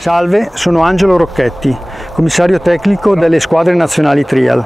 Salve, sono Angelo Rocchetti, commissario tecnico delle squadre nazionali trial.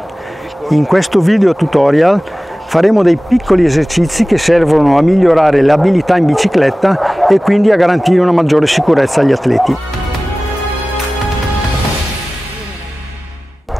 In questo video tutorial faremo dei piccoli esercizi che servono a migliorare l'abilità in bicicletta e quindi a garantire una maggiore sicurezza agli atleti.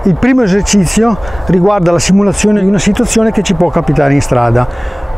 Il primo esercizio riguarda la simulazione di una situazione che ci può capitare in strada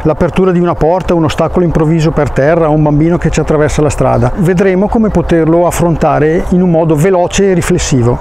l'apertura di una porta, un ostacolo improvviso per terra, un bambino che ci attraversa la strada. Vedremo come poterlo affrontare in un modo veloce e riflessivo.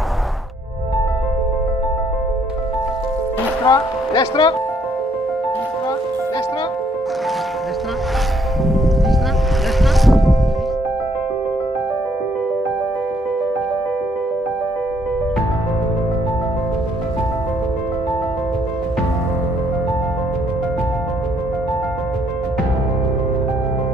Destra, destra,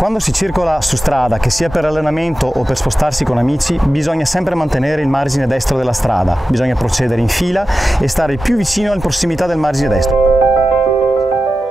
Quando si circola su strada, che sia per allenamento o per spostarsi con amici, bisogna sempre mantenere il margine destro della strada, bisogna procedere in fila e stare il più vicino alla prossimità del margine destro.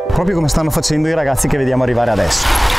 Proprio come stanno facendo i ragazzi che vediamo arrivare adesso.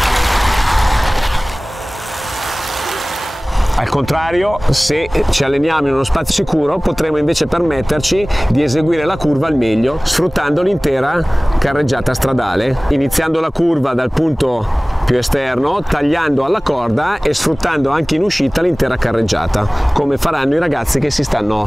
Al contrario, se ci alleniamo in uno spazio sicuro, potremo invece permetterci di eseguire la curva al meglio, sfruttando l'intera carreggiata stradale, iniziando la curva dal punto più esterno, tagliando alla corda e sfruttando anche in uscita l'intera carreggiata, come faranno i ragazzi che si stanno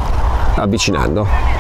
avvicinando.